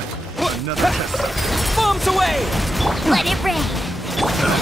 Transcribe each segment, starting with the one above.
What another test. Bombs away! Let it rain.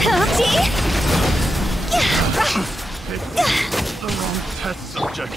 Ouchie! The wrong test subject.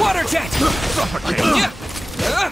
Water jet! Suffocate. Yeah! Uh,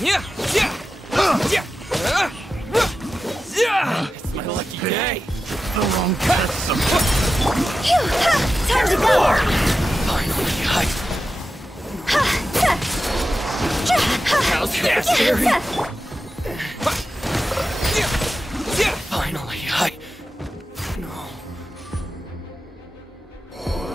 Yeah! Yeah! Yeah! Yeah! It's my lucky day! The wrong test subject. Time to go! Finally, I... How's that, scary? Yeah! Yeah! Yeah! Finally, I... No.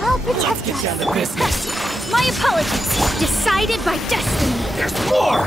I'll protect Get us. down to business. My apologies. Decided by destiny. There's more!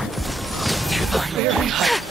Finally, I... Ha!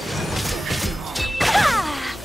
Ah!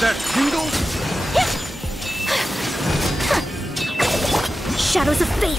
That tingle? Shadows of fate.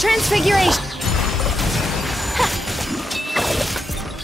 Transfiguration. Ha!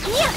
Yeah!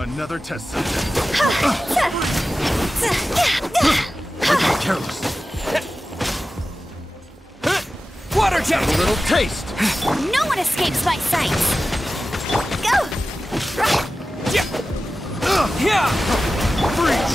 Another test subject. Tuh! Careless. Water jet! A little taste. No one escapes my sight! Go! Yeah! Yeah! Freeze.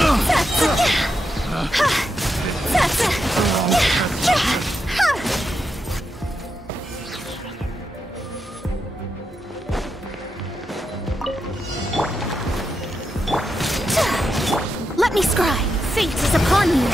Me scry. Fate is upon you.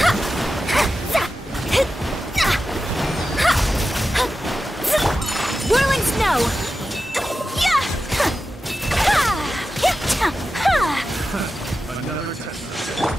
Ha! Ha! Za! Hit! Ha! Ha! Z! Whirling snow. Yeah! Ha! Ha! Yeah! Ta! Ha! Another test subject.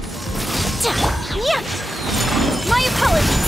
Ta! Yeah! My apologies.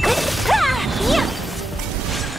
Hit! Ha! Yeah!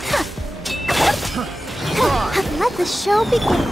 Ha! Let the show begin.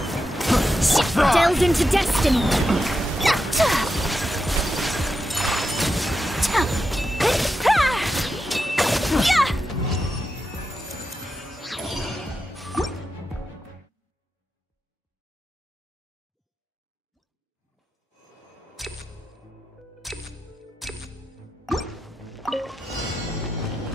She delved into destiny.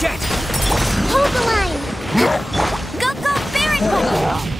Jet! Hold the line! Go, go, Baron Bunny!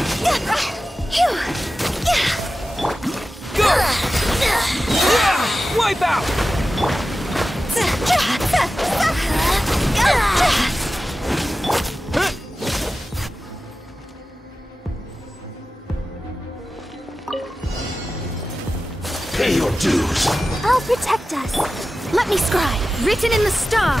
Let me scry. Written in the stars.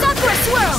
Sakura swirl.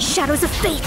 Shadows of fate.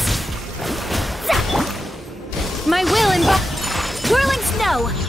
My will embodied.